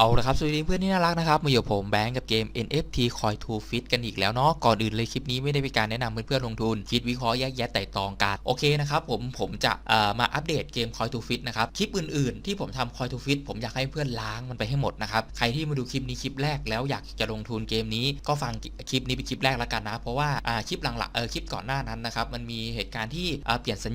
เอาละครับสวัสดีเพื่อนที่น่ารักนะครับมาอยู่กับผมแบงก์กับเกม NFT Coin to Fit กันอีกแล้วเนาะก่อนอื่นเลยคลิปนี้ไม่ได้เป็นการแนะนำเพื่อนๆลงทุน คิดวิเคราะห์แยกแยะไต่ตองกันโอเคนะครับผมผมจะมาอัปเดตเกม Coin to Fit นะครับคลิปอื่นๆ ที่ผมทำ Coin to Fit ผมอยากให้เพื่อนล้างมันไปให้หมดนะครับใครที่มาดูคลิปนี้คลิปแรกแล้วอยากจะลงทุนเกมนี้ก็ฟังคลิปนี้เป็นคลิปแรกแล้วกันนะ เพราะว่าคลิปหลังๆเออคลิปก่อนหน้านั้นนะครับมันมีเหตุการณ์ที่เปลี่ยนสัญ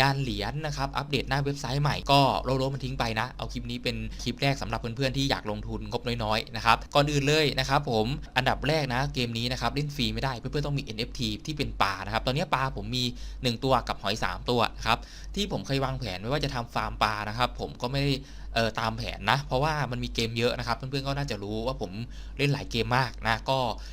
ญาณเหรียญนะครับอัปเดตหน้าเว็บไซต์ใหม่ก็โลโลมันทิ้งไปนะเอาคลิปนี้เป็นคลิปแรกสำหรับเพื่อนๆที่อยากลงทุนงบน้อยๆนะครับก่อนอื่นเลยนะครับผมอันดับแรกนะเกมนี้นะครับเล่นฟรีไม่ได้เพื่อนๆต้องมี NFT ที่เป็นปลานะครับตอนนี้ปลาผมมี 1 ตัวกับหอย 3 ตัวครับที่ผมเคยวางแผนไว้ว่าจะทำฟาร์มปลานะครับผมก็ไม่ได้เอ่อตามแผนนะ เพราะว่ามันมีเกมเยอะนะครับ เพื่อนๆก็น่าจะรู้ว่าผมเล่นหลายเกมมากนะก็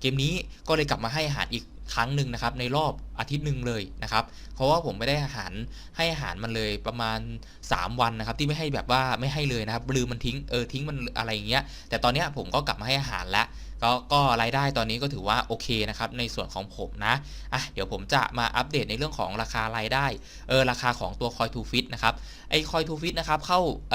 เกมนี้ก็เลยกลับมาให้อาหารอีกครั้งหนึ่งนะครับในรอบ อาทิตย์หนึ่งเลยนะครับ เพราะว่าผมไม่ได้อาหารให้อาหารมันเลยประมาณ 3 วันนะครับ ที่ไม่ให้แบบว่าไม่ให้เลยนะครับลืมมันทิ้งเออทิ้งมันอะไรอย่างเงี้ยแต่ตอนนี้ผมก็กลับมาให้อาหารแล้วก็ก็รายได้ตอนนี้ก็ถือว่าโอเคนะครับในส่วนของผมนะอะเดี๋ยวผมจะมาอัปเดตในเรื่องของราคารายได้เออราคาของตัว Coin to Fit นะครับไอ้ Coin to Fit นะครับเข้าเ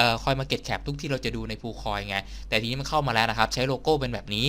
อ่อ Coin Market Cap ทุกที่เราจะดูใน Pool Coin ไง แต่ทีนี้มันเข้ามาแล้วนะครับ ใช้โลโก้เป็นแบบนี้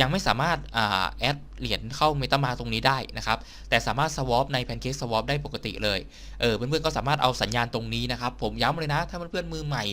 ยังไม่สามารถอ่าแอดเหรียญเข้า MetaMask ตรงนี้ได้นะครับแต่สามารถ swap ใน Pancake swap ได้ปกติเลย เออเพื่อนๆก็สามารถเอาสัญญาณตรงนี้นะครับ ผมย้ำเลยนะ ถ้าเพื่อนๆมือใหม่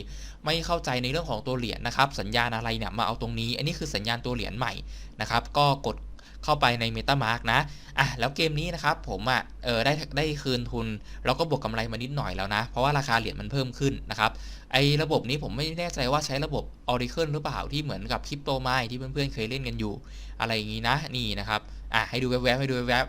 ไม่เข้าใจในเรื่องของตัวเหรียญนะครับ สัญญาณอะไรเนี่ยมาเอาตรงนี้ อันนี้คือสัญญาณตัวเหรียญใหม่นะครับ ก็กดเข้าไปใน MetaMask นะ อะ แล้วเกมนี้นะครับผมอะ เออได้ได้คืนทุน แล้วก็บวกกำไรมานิดหน่อยแล้วนะ เพราะว่าราคาเหรียญมันเพิ่มขึ้นนะครับ ไอ้ระบบนี้ผมไม่แน่ใจว่าใช้ระบบ Oracle หรือเปล่าที่เหมือนกับคริปโตไมที่เพื่อนๆเคยเล่นกันอยู่ อะไรอย่างนี้นะนี่นะครับอะให้ดูแวบๆให้ดูแวบ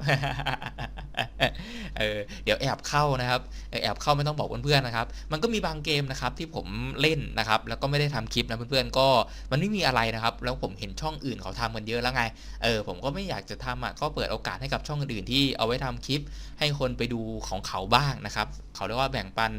ๆเออเดี๋ยวแอบเข้านะครับแอบเข้าไม่ต้องบอกเพื่อนๆนะครับ มันก็มีบางเกมนะครับที่ผมเล่นนะครับ แล้วก็ไม่ได้ทำคลิปนะเพื่อนๆก็มันไม่มีอะไรนะครับ แล้วผมเห็นช่องอื่นเขาทำกันเยอะแล้วไงเออผมก็ไม่อยากจะทำอะก็เปิดโอกาสให้กับช่องอื่นที่เอาไว้ทำคลิป ให้คนไปดูของเขาบ้างนะครับ เขาเรียกว่าแบ่งปัน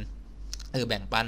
เออแบ่งปัน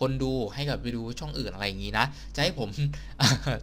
คนดูให้กับไปดูช่องอื่นอะไรอย่างนี้นะ จะให้ผม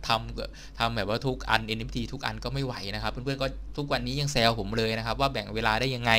ทำทำแบบว่าทุกอัน NFT ทุกอันก็ไม่ไหวนะครับ เพื่อนๆก็ทุกวันนี้ยังแซวผมเลยนะครับ ว่าแบ่งเวลาได้ยังไง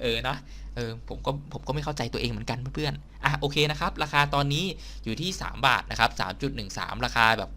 เออนะเออผมก็ผมก็ไม่เข้าใจตัวเองเหมือนกันเพื่อนๆอะโอเคนะครับ ราคาตอนนี้อยู่ที่ 3 บาทนะครับ 3.13 ราคาแบบ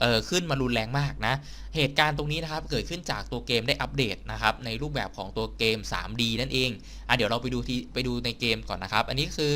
เออขึ้นมารุนแรงมากนะ เหตุการณ์ตรงนี้นะครับเกิดขึ้นจากตัวเกมได้อัปเดตนะครับในรูปแบบของตัวเกม 3D นั่นเองอะเดี๋ยวเราไปดูที่ไปดูในเกมก่อนนะครับ อันนี้คือ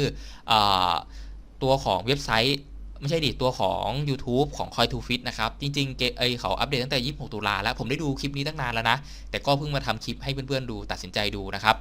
เออตัวของเว็บไซต์ไม่ใช่ดิตัวของ YouTube ของ Coin to Fit นะครับ จริงๆเกมเอเขาอัปเดตตั้งแต่ 26 ตุลาแล้ว ผมได้ดูคลิปนี้ตั้งนานแล้วนะ แต่ก็เพิ่งมาทำคลิปให้เพื่อนๆดูตัดสินใจดูนะครับ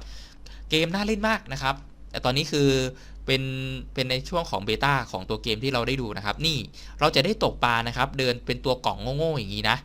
เกมน่าเล่นมากนะครับ แต่ตอนนี้คือ เป็นเป็นในช่วงของเบต้าของตัวเกมที่เราได้ดูนะครับ นี่เราจะได้ตกปลานะครับ เดินเป็นตัวกล่องโง่ๆอย่างนี้นะ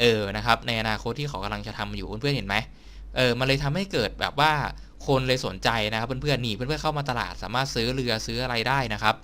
เออนะครับ ในอนาคตที่เขากำลังจะทำอยู่เพื่อนๆเห็นไหมเออมันเลยทำให้เกิดแบบว่าคนเลยสนใจนะครับเพื่อนๆนี่เพื่อนๆเข้ามาตลาดสามารถซื้อเรือซื้ออะไรได้นะครับ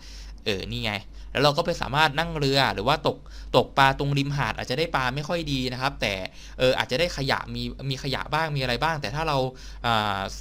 เออนี่ไง แล้วเราก็ไปสามารถนั่งเรือหรือว่าตกตกปลาตรงริมหาด อาจจะได้ปลาไม่ค่อยดีนะครับ แต่เอออาจจะได้ขยะมีมีขยะบ้างมีอะไรบ้าง แต่ถ้าเรา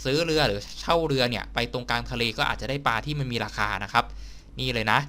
ซื้อเรือหรือเช่าเรือเนี่ยไปตรงกลางทะเลก็อาจจะได้ปลาที่มันมีราคานะครับ นี่เลยนะ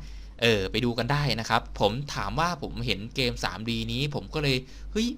เออไปดูกันได้นะครับ ผมถามว่าผมเห็นเกม 3D นี้ผมก็เลยเฮ้ย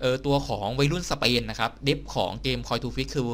เออตัวของวัยรุ่นสเปนนะครับเดฟของเกม Coin to Fit คือ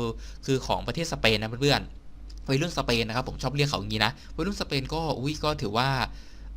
คือของประเทศสเปนนะเพื่อนๆวัยรุ่นสเปนนะครับผมชอบเรียกเขาอย่างนี้นะวัยรุ่นสเปนก็อุ้ยก็ถือว่า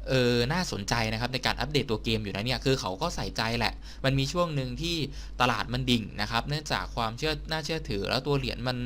เออน่าสนใจนะครับในการอัปเดตตัวเกมอยู่นะเนี่ยคือเขาก็ใส่ใจแหละ มันมีช่วงหนึ่งที่ตลาดมันดิ่งนะครับ เนื่องจากความเชื่อน่าเชื่อถือแล้วตัวเหรียญมัน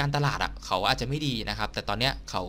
การตลาดอะเขาอาจจะไม่ดีนะครับ แต่ตอนเนี้ยเขา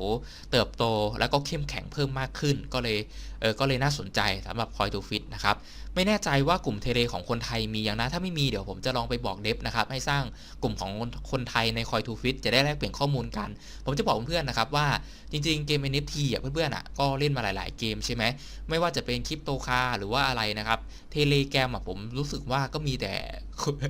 เติบโตแล้วก็เข้มแข็งเพิ่มมากขึ้น ก็เลยเออก็เลยน่าสนใจสำหรับ Coin to Fit นะครับไม่แน่ใจว่ากลุ่มเทเลของคนไทยมีอย่างนะถ้าไม่มีเดี๋ยวผมจะลองไปบอกเดฟนะครับให้สร้างกลุ่มของคนไทยใน Coin to Fit จะได้แลกเปลี่ยนข้อมูลกัน ผมจะบอกเพื่อนๆนะครับว่าจริงๆเกม NFT อะเพื่อนๆอะก็เล่นมาหลาย ๆ เกมใช่ไหมไม่ว่าจะเป็นคริปโตคาหรือว่าอะไรนะครับเทเลแกรมอะผมรู้สึกว่าก็มีแต่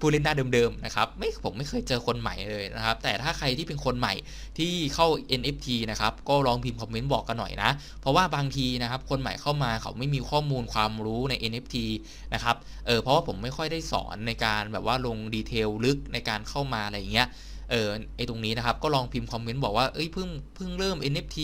ผู้เล่นหน้าเดิมๆนะครับไม่ผมไม่เคยเจอคนใหม่เลยนะครับ แต่ถ้าใครที่เป็นคนใหม่ที่เข้า NFT นะครับ ก็ลองพิมพ์คอมเมนต์บอกกันหน่อยนะ เพราะว่าบางทีนะครับ คนใหม่เข้ามาเขาไม่มีข้อมูลความรู้ใน NFT นะครับ เออเพราะว่าผมไม่ค่อยได้สอนในการแบบว่าลงดีเทลลึกในการเข้ามาอะไรอย่างเงี้ย เออไอตรงนี้นะครับก็ลองพิมพ์คอมเมนต์บอกว่าเอ้ยเพิ่งเพิ่งเริ่ม NFT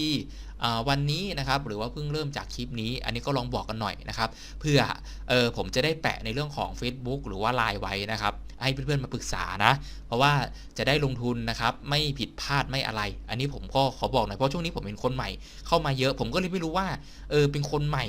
วันนี้นะครับหรือว่าเพิ่งเริ่มจากคลิปนี้ อันนี้ก็ลองบอกกันหน่อยนะครับเพื่อเออผมจะได้แปะในเรื่องของ Facebook หรือว่า Line ไว้นะครับให้เพื่อนๆมาปรึกษานะ เพราะว่าจะได้ลงทุนนะครับไม่ผิดพลาดไม่อะไร อันนี้ผมก็ขอบอกหน่อยเพราะช่วงนี้ผมเป็นคนใหม่เข้ามาเยอะ ผมก็เลยไม่รู้ว่าเออเป็นคนใหม่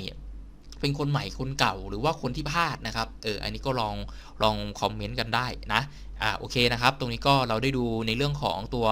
เป็นคนใหม่คนเก่าหรือว่าคนที่พลาดนะครับเอออันนี้ก็ลองลองคอมเมนต์กันได้นะอ่าโอเคนะครับ ตรงนี้ก็เราได้ดูในเรื่องของตัว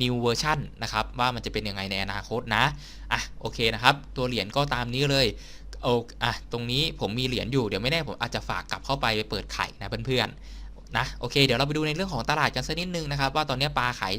new version นะครับ ว่ามันจะเป็นยังไงในอนาคตนะ อะโอเคนะครับ ตัวเหรียญก็ตามนี้เลยโออะตรงนี้ผมมีเหรียญอยู่ เดี๋ยวไม่แน่ผมอาจจะฝากกลับเข้าไปเปิดไข่นะเพื่อนๆนะโอเค เดี๋ยวเราไปดูในเรื่องของตลาดกันสักนิดนึงนะครับ ว่าตอนนี้ปลาขาย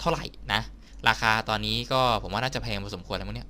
เท่าไหร่นะ ราคาตอนนี้ก็ผมว่าน่าจะแพงพอสมควรแล้วมั้งเนี่ย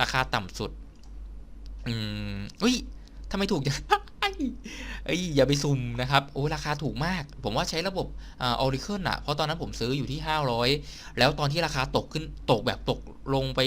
ราคาต่ำสุด อืมอุ้ยทำไมถูกจังเอ้ยอย่าไปซุ่มนะครับโอ้ราคาถูกมาก ผมว่าใช้ระบบอออริเคิลอะเพราะตอนนั้นผมซื้ออยู่ที่ 500 แล้วตอนที่ราคาตกขึ้นตกแบบตกลงไป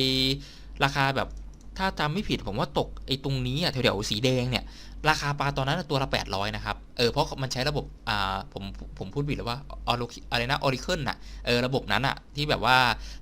ราคาแบบถ้าจำไม่ผิดผมว่าตกไอ้ตรงนี้อะแถวๆสีแดงเนี่ย ราคาปลาตอนนั้นตัวละ800 นะครับ เออ เพราะมันใช้ระบบ อ่า ผม ผมพูดผิดหรือว่าอออะไรนะออริเคิลน่ะ เออ ระบบนั้นอะที่แบบว่า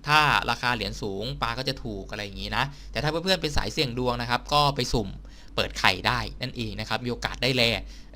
ถ้าราคาเหรียญสูงปลาก็จะถูกอะไรอย่างนี้นะ แต่ถ้าเพื่อนๆเป็นสายเสี่ยงดวงนะครับ ก็ไปสุ่มเปิดไข่ได้นั่นเองนะครับ มีโอกาสได้แล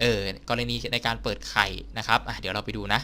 เออ กรณีในการเปิดไข่นะครับอะเดี๋ยวเราไปดูนะ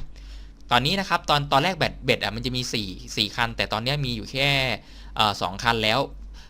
ตอนนี้นะครับ ตอน ตอนแรกแบตเบ็ดอะมันจะมี 4 4 คัน แต่ตอนนี้มีอยู่แค่อ่อสองคันแล้ว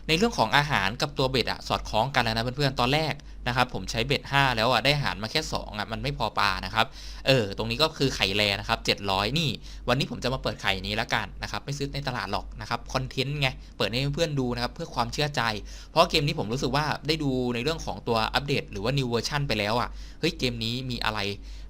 ในเรื่องของอาหารกับตัวเบ็ดอะสอดคล้องกันแล้วนะเพื่อนๆตอนแรกนะครับผมใช้เบ็ด5 แล้วอะได้อาหารมาแค่2อะมันไม่พอปลานะครับเออตรงนี้ก็คือไข่แลนะครับ700 นี่ วันนี้ผมจะมาเปิดไข่นี้แล้วกันนะครับไม่ซื้อในตลาดหรอกนะครับคอนเทนต์ไงเปิดให้เพื่อนๆดูนะครับเพื่อความเชื่อใจ เพราะเกมนี้ผมรู้สึกว่าได้ดูในเรื่องของตัวอัปเดต หรือว่า new version ไปแล้วอะเฮ้ยเกมนี้มีอะไร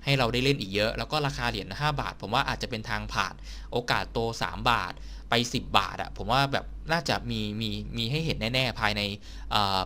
ให้เราได้เล่นอีกเยอะ แล้วก็ราคาเหรียญ5บาท ผมว่าอาจจะเป็นทางผ่านโอกาสโต 3 บาทไป 10 บาทอะผมว่าแบบ น่าจะมีมีมีให้เห็นแน่ ๆ ภายใน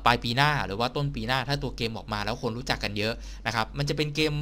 ปลายปีหน้าหรือว่าต้นปีหน้าถ้าตัวเกมออกมาแล้วคนรู้จักกันเยอะนะครับ มันจะเป็นเกม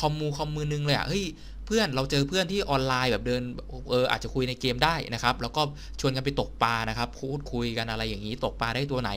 คอมมูคอมมือนึงเลยอะเฮ้ยเพื่อนเราเจอเพื่อนที่ออนไลน์แบบเดินเอออาจจะคุยในเกมได้นะครับ แล้วก็ชวนกันไปตกปลานะครับพูดคุยกันอะไรอย่างนี้ตกปลาได้ตัวไหน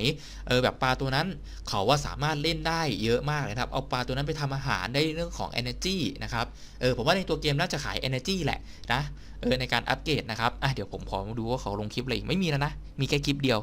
เออแบบปลาตัวนั้นเขาว่าสามารถเล่นได้เยอะมากเลยครับ เอาปลาตัวนั้นไปทำอาหารได้เรื่องของ energy นะครับเออผมว่าในตัวเกมน่าจะขาย energy แหละนะเออในการอัปเกรดนะครับอะเดี๋ยวผมขอดูว่าเขาลงคลิปอะไรอีกไม่มีแล้วนะ มีแค่คลิปเดียว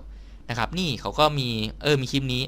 นะครับ นี่เขาก็มีเออมีคลิปนี้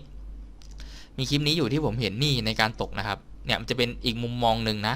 มีคลิปนี้อยู่ที่ผมเห็นนี่ในการตกนะครับ เนี่ยมันจะเป็นอีกมุมมองหนึ่งนะ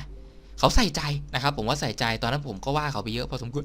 เขาใส่ใจนะครับ ผมว่าใส่ใจตอนนั้นผมก็ว่าเขาไปเยอะพอสมควร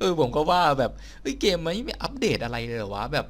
เออผมก็ว่าแบบเฮ้ยเกมมันไม่อัปเดตอะไรเลยหรอวะแบบ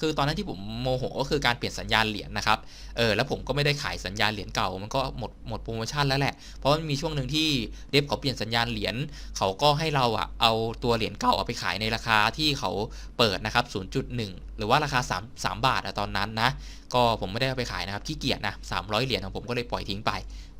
คือตอนนั้นที่ผมโมโหก็คือการเปลี่ยนสัญญาณเหรียญนะครับ เออแล้วผมก็ไม่ได้ขายสัญญาณเหรียญเก่า มันก็หมดหมดโปรโมชั่นแล้วแหละ เพราะมันมีช่วงหนึ่งที่เดฟเขาเปลี่ยนสัญญาณเหรียญเขาก็ให้เราอะเอาตัวเหรียญเก่าเอาไปขายในราคาที่เขาเปิดนะครับ 0.1 หรือว่าราคา 3 3 บาทอะตอนนั้นนะ ก็ผมไม่ได้เอาไปขายนะครับขี้เกียจนะ300 เหรียญของผมก็เลยปล่อยทิ้งไป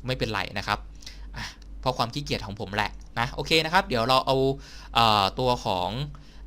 ไม่เป็นไรนะครับเพราะความขี้เกียจของผมแหละนะ โอเคนะครับ เดี๋ยวเราเอาเอ่อตัวของ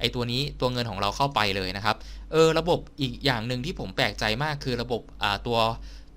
ไอตัวนี้ตัวเงินของเราเข้าไปเลยนะครับ เออระบบอีกอย่างหนึ่งที่ผมแปลกใจมากคือระบบอ่าตัว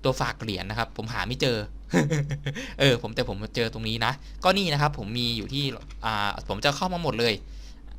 ตัวฝากเหรียญนะครับ ผมหาไม่เจอ เออผมแต่ผมเจอตรงนี้นะ ก็นี่นะครับ ผมมีอยู่ที่อ่าผมจะเข้ามาหมดเลย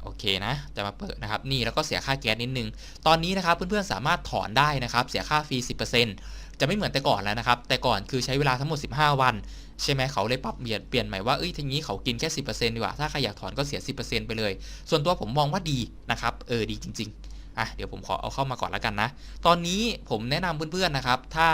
โอเคนะจะมาเปิดนะครับนี่แล้วก็เสียค่าแก๊สนิดนึง ตอนนี้นะครับเพื่อนๆสามารถถอนได้นะครับ เสียค่าฟรี 10% จะไม่เหมือนแต่ก่อนแล้วนะครับ แต่ก่อนคือใช้เวลาทั้งหมด 15 วัน ใช่ไหมเขาเลยปรับเปลี่ยนเปลี่ยนใหม่ว่าเอ้ยทีนี้เขากินแค่ 10%ดีกว่า ถ้าใครอยากถอนก็เสีย 10%ไปเลย ส่วนตัวผมมองว่าดีนะครับ เออดีจริง ๆ อะเดี๋ยวผมขอเอาเข้ามาก่อนแล้วกันนะ ตอนนี้ผมแนะนำเพื่อนๆนะครับ ถ้า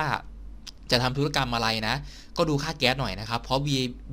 จะทำธุรกรรมอะไรนะ ก็ดูค่าแก๊สหน่อยนะครับ เพราะ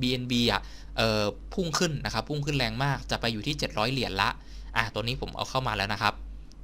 BNB อะเอ่อพุ่งขึ้นนะครับ พุ่งขึ้นแรงมาก จะไปอยู่ที่ 700 เหรียญละ อะตัวนี้ผมเอาเข้ามาแล้วนะครับ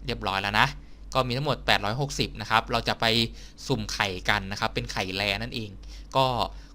เรียบร้อยแล้วนะ ก็มีทั้งหมด 860 นะครับ เราจะไปสุ่มไข่กันนะครับ เป็นไข่แลนั่นเอง ก็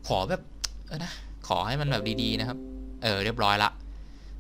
ขอแบบเออนะ ขอให้มันแบบดีๆนะครับ เออ เรียบร้อยละ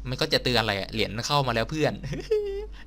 มันก็จะเตือนอะไร เหรียญเข้ามาแล้วเพื่อน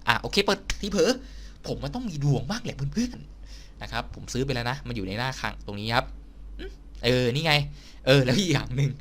อะโอเคเปิดที่เผลอผมมันต้องมีดวงมากแหละเพื่อนๆ นะครับ ผมซื้อไปแล้วนะ มันอยู่ในหน้าคังตรงนี้ครับ เออ นี่ไง เออ แล้วอีกอย่างหนึ่ง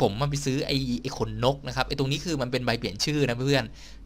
ผมมาไปซื้อไอ้ไอ้ขนนกนะครับไอ้ตรงนี้คือมันเป็นใบเปลี่ยนชื่อนะเพื่อน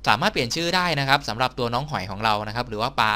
สามารถเปลี่ยนชื่อได้นะครับสำหรับตัวน้องหอยของเรานะครับ หรือว่าปลา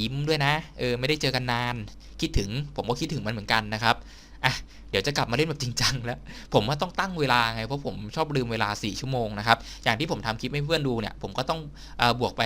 ยิ้มด้วยนะ เออไม่ได้เจอกันนาน คิดถึงผมก็คิดถึงมันเหมือนกันนะครับอะเดี๋ยวจะกลับมาเล่นแบบจริงจังแล้ว ผมว่าต้องตั้งเวลาไงเพราะผมชอบลืมเวลา 4 ชั่วโมงนะครับอย่างที่ผมทำคลิปให้เพื่อนดูเนี่ยผมก็ต้องอบวกไป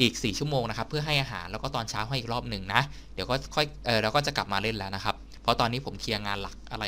อีก 4 ชั่วโมงนะครับเพื่อให้อาหารแล้วก็ตอนเช้าให้อีกรอบหนึ่งนะเดี๋ยวก็ค่อยเออเราก็จะกลับมาเล่นแล้วนะครับ เพราะตอนนี้ผมเคลียร์งานหลักอะไร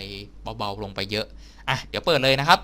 เบาๆลงไปเยอะอะเดี๋ยวเปิดเลยนะครับ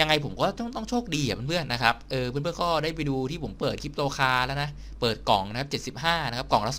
ยังไงผมก็ต้องต้องโชคดีอะเพื่อนๆนะครับเออเพื่อนๆก็ได้ไปดูที่ผมเปิดคลิปโตคาแล้วนะ เปิดกล่องนะครับ75นะครับกล่องละ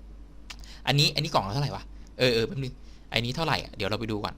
2,000 อันนี้อันนี้กล่องละเท่าไหร่วะเออเออแป๊บนึงอันนี้เท่าไหร่อะเดี๋ยวเราไปดูก่อน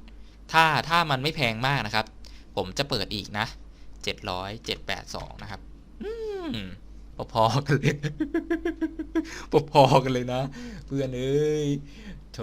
ถ้าถ้ามันไม่แพงมากนะครับ ผมจะเปิดอีกนะ700 782นะครับ อืม พอๆกันเลยพอๆกันเลยนะ เพื่อนเอ้ยโถ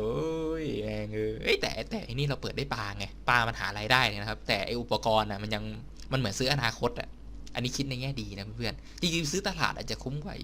ยแองเอ้ยแต่แต่อันนี้เราเปิดได้ปลาไงปลามันหารายได้เนี่ยนะครับ แต่ไออุปกรณ์อะมันยังมันเหมือนซื้ออนาคตอะอันนี้คิดในแง่ดีนะเพื่อนจริงๆซื้อตลาดอาจจะคุ้มกว่า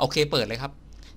โอเคเปิดเลยครับ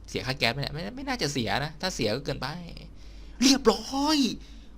เสียค่าแก๊สไหมเนี่ยไม่ไม่น่าจะเสียนะ ถ้าเสียก็เกินไป เรียบร้อย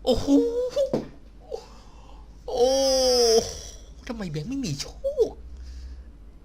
โอ้โหโอ้ทำไมแบงค์ไม่มีโชค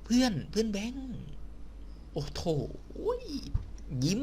เพื่อนเพื่อนแบงค์โอ้โถยิ้ม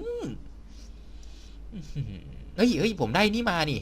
เฮ้ยเฮ้ยผมได้นี่มานี่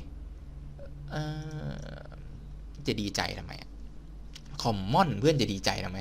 จะดีใจทำไมคอมมอนเพื่อนจะดีใจทำไม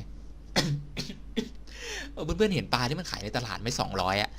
เออเพื่อนๆเห็นปลาที่มันขายในตลาดไม่สองร้อยอะ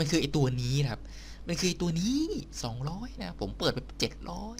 มันคือไอตัวนี้ครับ มันคือไอตัวนี้สองร้อยนะ ผมเปิดไปเจ็ดร้อย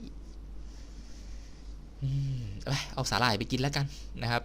เอาสาหร่ายไปกินแล้วกันนะครับ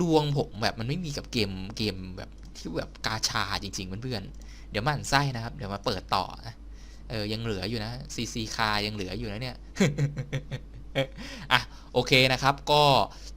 ดวงผมแบบมันไม่มีกับเกมเกมแบบที่แบบกาชาจริงๆเพื่อนๆเดี๋ยวมันไส้นะครับ เดี๋ยวมาเปิดต่อนะเออยังเหลืออยู่นะซีซีคายังเหลืออยู่นะเนี่ยอะโอเคนะครับ ก็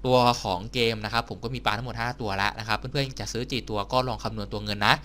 ตัวของเกมนะครับ ผมก็มีปลาทั้งหมด 5 ตัวแล้วนะครับ เพื่อนๆจะซื้อจีตัวก็ลองคำนวณตัวเงินนะ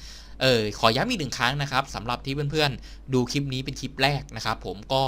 เออขอย้ำอีกหนึ่งครั้งนะครับสำหรับที่เพื่อนๆดูคลิปนี้เป็นคลิปแรกนะครับ ผมก็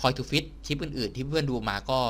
คอยทูฟิตคลิปอื่นๆ ที่เพื่อนดูมาก็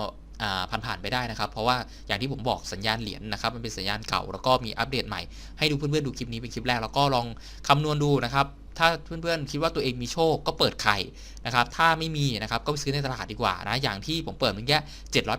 ผ่านๆไปได้นะครับ เพราะว่าอย่างที่ผมบอกสัญญาณเหรียญนะครับ มันเป็นสัญญาณเก่าแล้วก็มีอัปเดตใหม่ให้ดูเพื่อนๆดูคลิปนี้เป็นคลิปแรก แล้วก็ลองคำนวณดูนะครับ ถ้าเพื่อนๆคิดว่าตัวเองมีโชคก็เปิดไข่นะครับ ถ้าไม่มีนะครับก็ไปซื้อในตลาดดีกว่านะอย่างที่ผมเปิดเมื่อกี้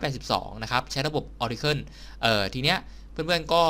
782 นะครับใช้ระบบ Oracle เอ่อทีเนี้ย เพื่อนๆก็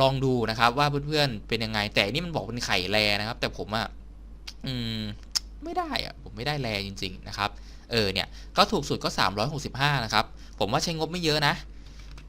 ลองดูนะครับ ว่าเพื่อนๆเป็นยังไง แต่นี่มันบอกเป็นไข่แรนะครับ แต่ผมอะอืมไม่ได้อะผมไม่ได้แรจริง ๆ นะครับ เออเนี่ยก็ถูกสุดก็ 365 นะครับ ผมว่าใช้งบไม่เยอะนะ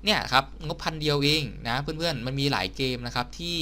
เนี่ยครับงบพันเดียวเองนะเพื่อนๆมันมีหลายเกมนะครับที่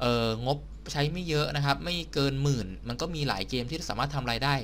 เอองบใช้ไม่เยอะนะครับ ไม่เกินหมื่น มันก็มีหลายเกมที่สามารถทำรายได้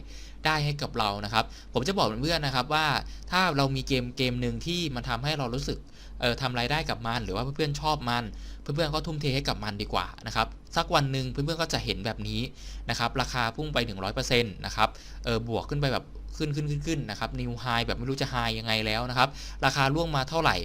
ได้ให้กับเรานะครับ ผมจะบอกเพื่อนๆนะครับว่าถ้าเรามีเกมเกมหนึ่งที่มันทำให้เรารู้สึก เออทำรายได้กับมัน หรือว่าเพื่อนๆชอบมัน เพื่อนๆก็ทุ่มเทให้กับมันดีกว่านะครับสักวันหนึ่งเพื่อนๆก็จะเห็นแบบนี้นะครับราคาพุ่งไป 100%นะครับเออบวกขึ้นไปแบบขึ้นขึ้นขึ้นขึ้นนะครับนิวไฮแบบไม่รู้จะไฮยังไงแล้วนะครับราคาล่วงมาเท่าไหร่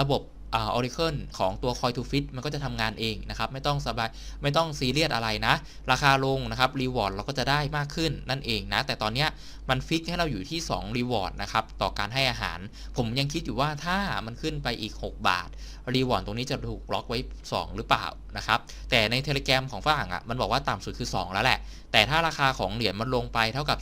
ระบบ ออริเคิลของตัว Coin to Fit มันก็จะทำงานเองนะครับ ไม่ต้องสบายไม่ต้องซีเรียสอะไรนะ ราคาลงนะครับรีวอร์ดเราก็จะได้มากขึ้นนั่นเองนะ แต่ตอนนี้มันฟิกให้เราอยู่ที่2รีวอร์ดนะครับ ต่อการให้อาหาร ผมยังคิดอยู่ว่าถ้ามันขึ้นไปอีก 6 บาทรีวอร์ดตรงนี้จะถูกล็อกไว้ 2 หรือเปล่านะครับ แต่ในเทเล gram ของฝรั่งอะมันบอกว่าต่ำสุดคือ 2 แล้วแหละ แต่ถ้าราคาของเหรียญมันลงไปเท่ากับ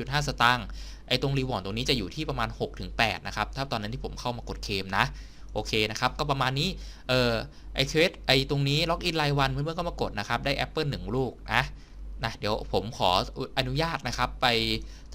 0.5 สตางค์ไอ้ตรงรีวอร์ดตรงนี้จะอยู่ที่ประมาณ 6-8นะครับถ้าตอนนั้นที่ผมเข้ามากดเคมนะ โอเคนะครับ ก็ประมาณนี้ เออไอเควสไอตรงนี้ล็อกอินรายวันเพื่อนๆก็มากดนะครับ ได้ Apple 1 ลูกนะนะ เดี๋ยวผมขออนุญาตนะครับ ไป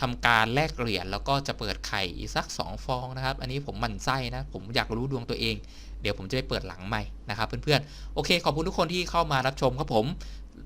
ทำการแลกเหรียญแล้วก็จะเปิดไข่อีกสัก 2 ฟองนะครับ อันนี้ผมหมั่นไส้นะ ผมอยากรู้ดวงตัวเอง เดี๋ยวผมจะไปเปิดหลังใหม่นะครับเพื่อนๆ โอเค ขอบคุณทุกคนที่เข้ามารับชมครับผม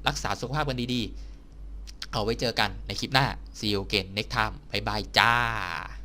รักษาสุขภาพกันดีๆ เอาไว้เจอกันในคลิปหน้า see you again next time บายบายจ้า